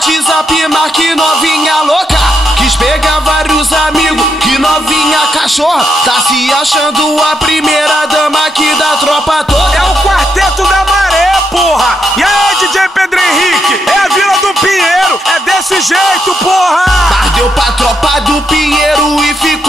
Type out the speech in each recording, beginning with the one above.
WhatsApp, marque novinha louca. Quis pegar vários amigos, que novinha cachorra. Tá se achando a primeira dama aqui da tropa toda. É o quarteto da maré, porra. E aí, DJ Pedro Henrique? É a Vila do Pinheiro, é desse jeito, porra. Mas deu pra tropa do Pinheiro e ficou.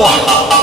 Oh.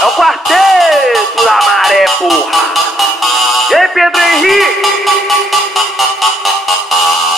É o quarteto da maré, porra. Ei, Pedro Henrique?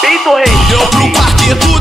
Pinto Henrique. Deu pro quarteto